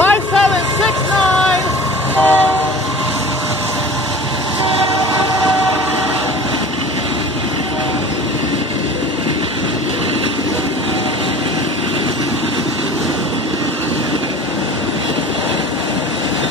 5769.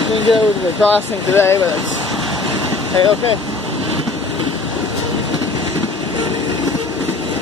Didn't get over to the crossing today, but it's hey okay.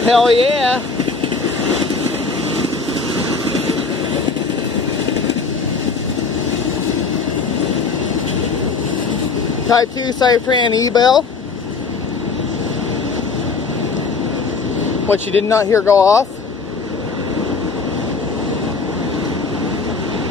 Hell yeah. Type 2 Safetran E-Bell. What you did not hear go off.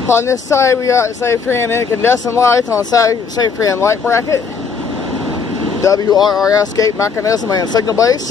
On this side, we got Safetran incandescent lights on Safetran light bracket, WRRS gate mechanism, and signal base.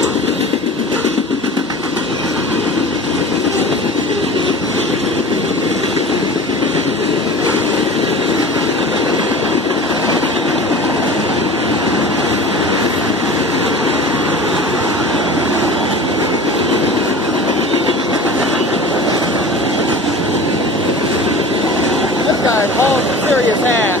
Guy's hauling serious ass.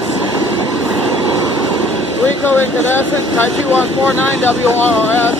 Rico incandescent, type 2149 WRRS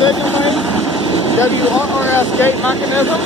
signal lane, WRRS gate mechanism,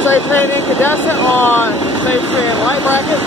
Safetran incandescent on Safetran light bracket.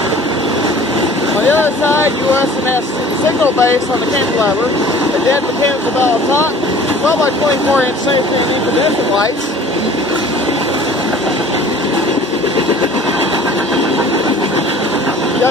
On the other side, US&S signal base on the cantilever, a dead mechanical bell on top, 12 by 24 inch Safetran incandescent lights.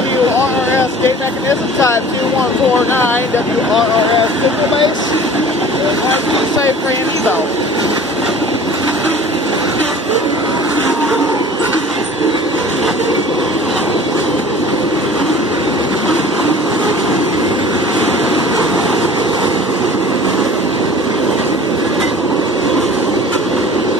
WRRS gate mechanism type 2149 WRRS signal base and RP Safetran Evo.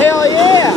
Hell yeah!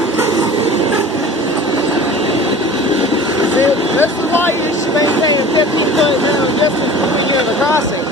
See, this is why you should maintain a 15 foot minimum distance between you and the crossing.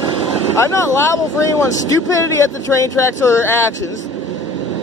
I'm not liable for anyone's stupidity at the train tracks or their actions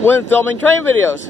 when filming train videos.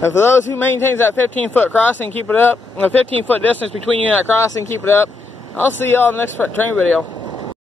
And for those who maintains that 15 foot crossing, keep it up. The 15 foot distance between you and that crossing, keep it up. I'll see y'all in the next train video.